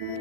What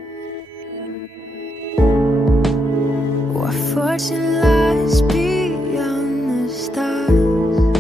fortune lies beyond the stars?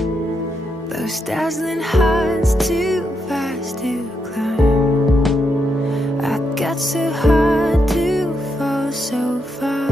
Those dazzling heights too fast to climb. I got so high to fall so far,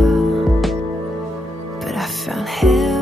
but I found heaven.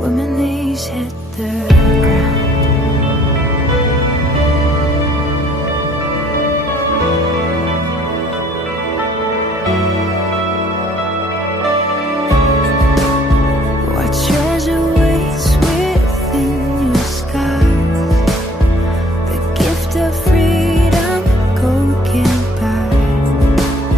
women these hit the ground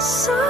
so